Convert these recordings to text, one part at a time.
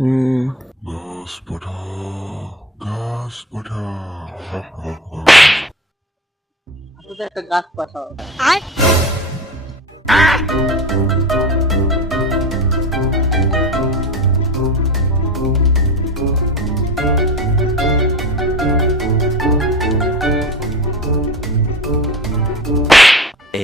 ঘাস পাঠা ঘাস পাঠা একটা গাছ পাঠাও।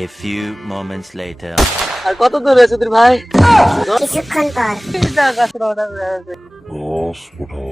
Few moments later. আর কত দূরে সুধীর ভাই? কিছুক্ষণ পর। দশ ফুটা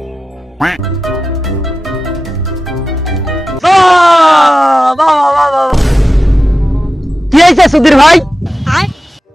কি হয়েছে সুধীর ভাই?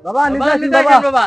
বাবা। বাবা।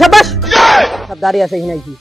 সাবাস সব দাঁড়িয়ে আছে এখানে কি।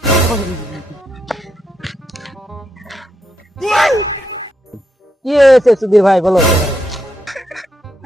হয়েছে সুধীর ভাই বলো?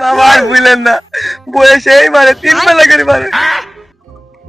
বাবা বুঝলেন না। বয়সে এই মারে তিন বেলা করে মারে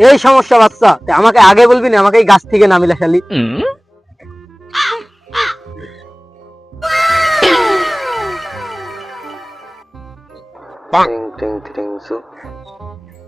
এই সমস্যা বাচ্চা। আমাকে আগে বলবি না আমাকে এই গাছ থেকে নামিলা শালি।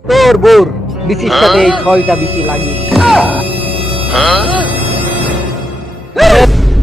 তোর বোর বিচির সাথে এই ছয়টা বিচি লাগিয়ে